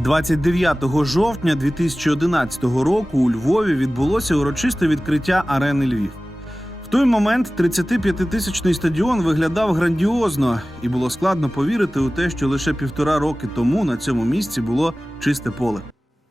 29 жовтня 2011 року у Львові відбулося урочисте відкриття арени Львів. В той момент 35-тисячний стадіон виглядав грандіозно, і було складно повірити у те, що лише півтора роки тому на цьому місці було чисте поле.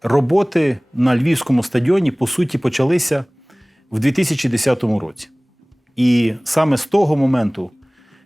Роботи на львівському стадіоні по суті почалися в 2010 році. І саме з того моменту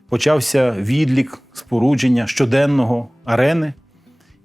почався відлік спорудження щоденного арени,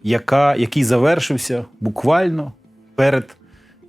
яка, який завершився буквально перед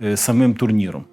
е, самим турніром.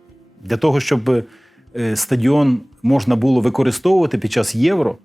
Для того, щоб е, стадіон можна було використовувати під час євро,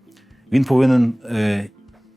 він повинен е,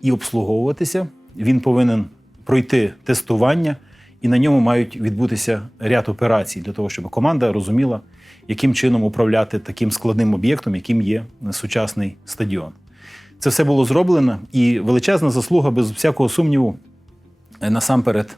і обслуговуватися, він повинен пройти тестування, і на ньому мають відбутися ряд операцій для того, щоб команда розуміла, яким чином управляти таким складним об'єктом, яким є сучасний стадіон. Це все було зроблено, і величезна заслуга, без всякого сумніву, насамперед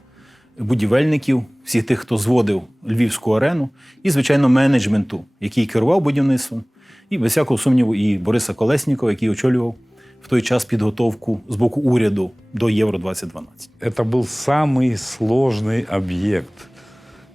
будівельників, всіх тих, хто зводив Львівську арену, і, звичайно, менеджменту, який керував будівництвом, і без всякого сумніву, і Бориса Колеснікова, який очолював в той час підготовку з боку уряду до Євро 2012. Это был самый сложный объект,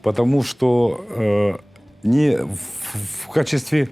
потому что э, не в, в качестве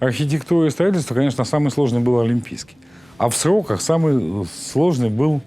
архитектуры и строительства, конечно, самый сложный был Олимпийский. А в сроках самый сложный был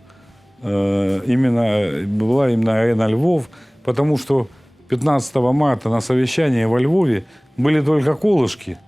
Э, именно, была именно арена Львов, потому что 15 марта на совещании во Львове были только колышки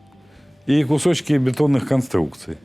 и кусочки бетонных конструкций.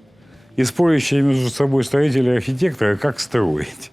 И спорящие между собой строители и архитекторы, как строить.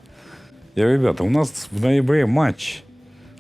Я, ребята, у нас в ноябре матч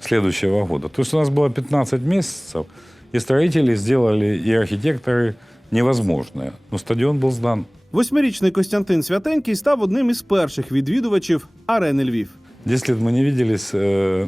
следующего года. То есть у нас было 15 месяцев, и строители сделали, и архитекторы невозможное. Но стадион был сдан. Восьмирічний Костянтин Святенький став одним із перших відвідувачів арени Львів. 10 лет мы не виделись. э,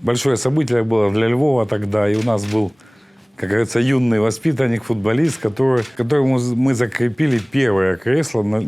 Большое событие было для Львова тогда, и у нас был, как говорится, юный воспитанник, футболист, который, которому мы закрепили первое кресло на,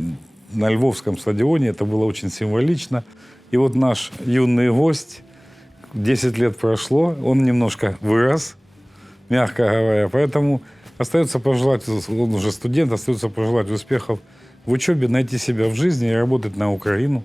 на Львовском стадионе. Это было очень символично. И вот наш юный гость, 10 лет прошло, он немножко вырос, мягко говоря, поэтому остается пожелать, он уже студент, остается пожелать успехов в учебе, найти себя в жизни и работать на Украину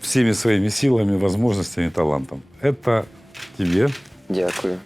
всеми своими силами, возможностями, талантом. Это тебе. Дякую.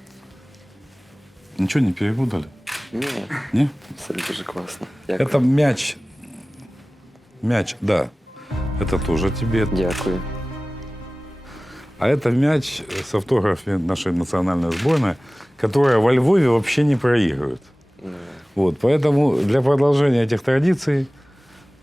Ничего не перепутали? Ні, Не? це дуже класно. Дякую. Это мяч. Мяч, да. Это тоже тебе. Дякую. А это мяч с автографами нашей национальной сборной, которая во Львове вообще не проигрывает. Вот, поэтому для продолжения этих традиций,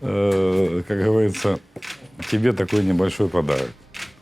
э, как говорится, тебе такой небольшой подарок.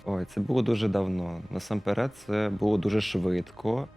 Ой, це було дуже давно. Насамперед, це було дуже швидко.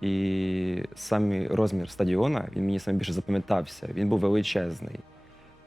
І сам розмір стадіона він мені саме більше запам'ятався. Він був величезний.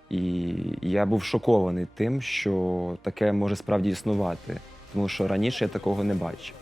І я був шокований тим, що таке може справді існувати. Тому що раніше я такого не бачив.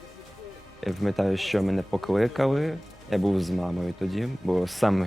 Я пам'ятаю, що мене покликали. Я був з мамою тоді, бо сам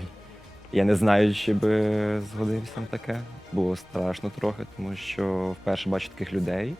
я не знаю, чи би згодився на таке. Було страшно трохи, тому що вперше бачу таких людей.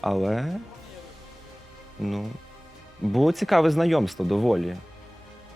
Але ну, було цікаве знайомство доволі.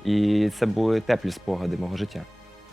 І це були теплі спогади мого життя.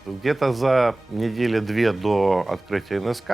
Где-то за недели две до открытия НСК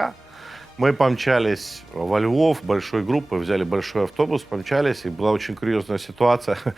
мы помчались во Львов большой группой, взяли большой автобус, помчались, и была очень курьезная ситуация.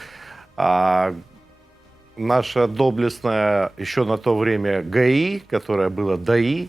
А, наша доблестная еще на то время ГАИ, которая была ДАИ,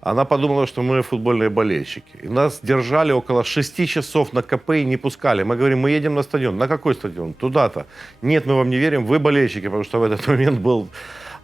она подумала, что мы футбольные болельщики. И нас держали около шести часов на КП и не пускали. Мы говорим, мы едем на стадион. На какой стадион? Туда-то. Нет, мы вам не верим, вы болельщики, потому что в этот момент был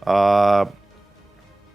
а,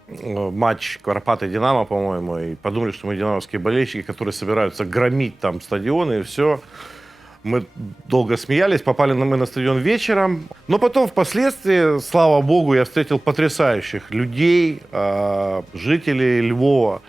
матч Карпаты Динамо, по-моему, и подумали, что мы динамовские болельщики, которые собираются громить там стадионы и все. Мы долго смеялись, попали мы на стадион вечером. Но потом, впоследствии, слава богу, я встретил потрясающих людей, а, жителей Львова,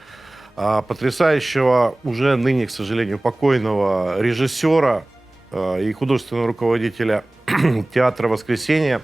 а, потрясающего уже ныне, к сожалению, покойного режиссера а, и художественного руководителя театра «Воскресенье»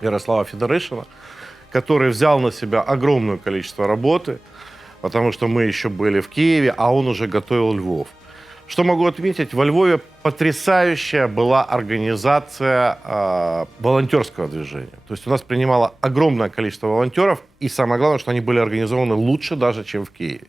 Ярослава Федорышина, который взял на себя огромное количество работы, потому что мы еще были в Киеве, а он уже готовил Львов. Что могу отметить, во Львове потрясающая была организация э, волонтерского движения. То есть у нас принимало огромное количество волонтеров, и самое главное, что они были организованы лучше даже, чем в Киеве.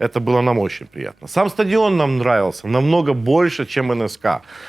Это было нам очень приятно. Сам стадион нам нравился намного больше, чем НСК.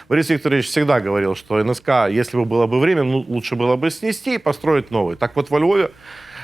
Борис Викторович всегда говорил, что НСК, если бы было бы время, ну, лучше было бы снести и построить новый. Так вот во Львове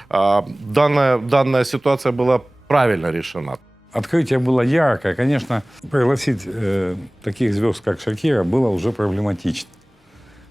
а, данная, данная ситуация была правильно решена. Открытие было яркое. Конечно, пригласить э, таких звезд, как Шакира, было уже проблематично.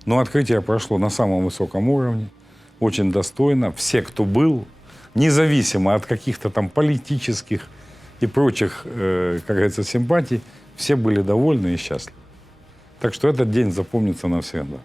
Но открытие прошло на самом высоком уровне, очень достойно. Все, кто был, независимо от каких-то там политических и прочих, э, как говорится, симпатий, все были довольны и счастливы. Так что этот день запомнится навсегда.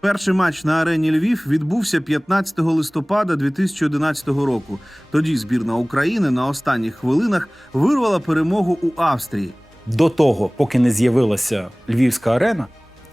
Перший матч на арені Львів відбувся 15 листопада 2011 року. Тоді збірна України на останніх хвилинах вирвала перемогу у Австрії. До того, поки не з'явилася Львівська арена,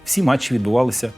всі матчі відбувалися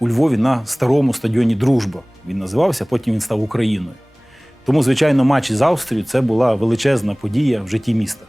у Львові на старому стадіоні Дружба. Він називався, потім він став Україною. Тому, звичайно, матч з Австрією це була величезна подія в житті міста.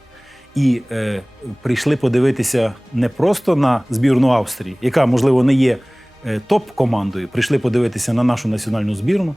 І е, прийшли подивитися не просто на збірну Австрії, яка, можливо, не є е, топ-командою. Прийшли подивитися на нашу національну збірну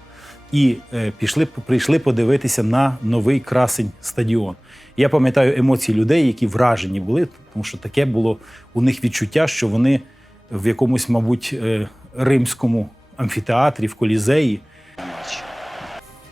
і е, пішли, прийшли подивитися на новий красень стадіон. Я пам'ятаю емоції людей, які вражені були, тому що таке було у них відчуття, що вони в якомусь, мабуть, е, римському амфітеатрі, в колізеї.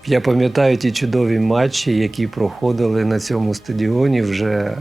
Я пам'ятаю ті чудові матчі, які проходили на цьому стадіоні вже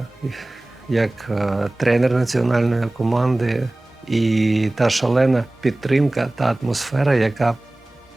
як е, тренер національної команди, і та шалена підтримка, та атмосфера, яка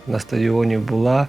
на стадіоні була,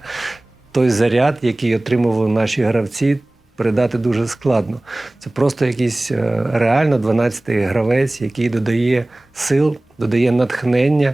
той заряд, який отримували наші гравці, передати дуже складно. Це просто якийсь е, реально 12-й гравець, який додає сил, додає натхнення.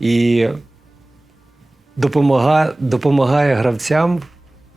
І допомагає, допомагає гравцям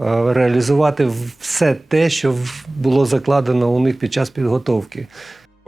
е, реалізувати все те, що в- було закладено у них під час підготовки.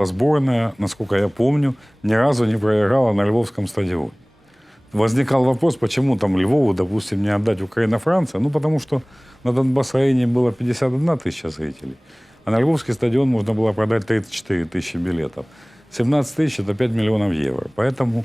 Сборная, насколько я помню, ни разу не проиграла на Львовском стадионе. Возникал вопрос, почему там Львову, допустим, не отдать Украина-Франция. Ну, потому что на Донбасс-арене было 51 тысяча зрителей, а на Львовский стадион можно было продать 34 тысячи билетов. 17 тысяч – это 5 миллионов евро. Поэтому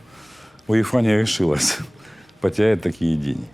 УЕФА не решилась потерять такие деньги.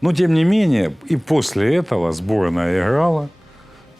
Но, тем не менее, и после этого сборная играла.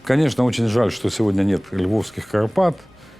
Конечно, очень жаль, что сегодня нет львовских Карпат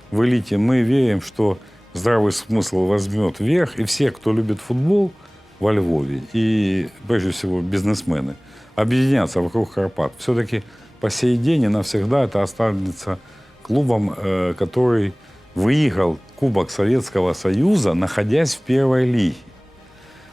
в элите. Мы верим, что здравый смысл возьмет верх, и все, кто любит футбол во Львове, и прежде всего бизнесмены, объединятся вокруг Карпат. Все-таки по сей день и навсегда это останется клубом, э, который выиграл Кубок Советского Союза, находясь в первой лиге.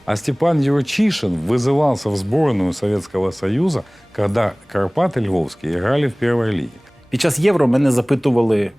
А Степан Юрчишин вызывался в сборную Советского Союза, когда Карпаты Львовские играли в первой лиге. Під час євро мене запитували,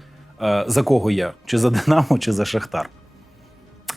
е, за кого я: чи за Динамо, чи за Шахтар.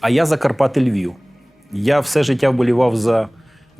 А я за Карпати Львів. Я все життя вболівав за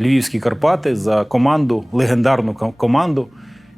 Львівські Карпати, за команду, легендарну ко- команду,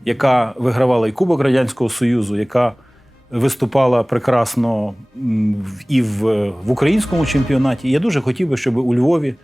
яка вигравала і Кубок Радянського Союзу, яка виступала прекрасно м, в- і в, в українському чемпіонаті. І я дуже хотів би, щоб у Львові е,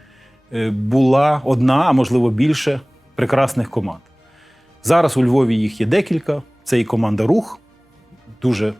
була одна, а можливо більше прекрасних команд. Зараз у Львові їх є декілька. Це і команда Рух, дуже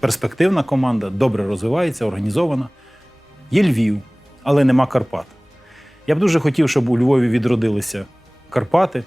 перспективна команда, добре розвивається, організована. Є Львів, але нема Карпат. Я б дуже хотів, щоб у Львові відродилися Карпати,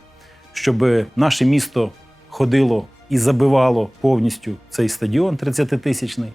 щоб наше місто ходило і забивало повністю цей стадіон 30-тисячний,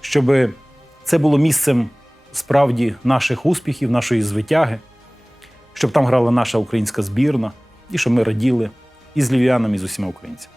щоб це було місцем справді наших успіхів, нашої звитяги, щоб там грала наша українська збірна, і щоб ми раділи і з львів'янами, і з усіма українцями.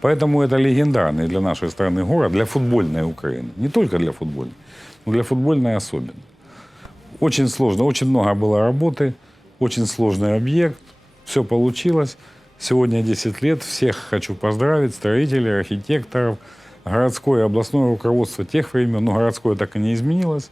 Поэтому это легендарный для нашей страны город, для футбольной Украины. Не только для футбольной, но для футбольной особенно. Очень сложно, очень много было работы, очень сложный объект. Все получилось. Сегодня 10 лет. Всех хочу поздравить, строителей, архитекторов, городское и областное руководство тех времен, но городское так и не изменилось.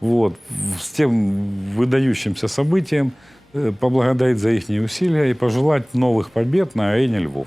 Вот. С тем выдающимся событием э, поблагодарить за их усилия и пожелать новых побед на арене Львов.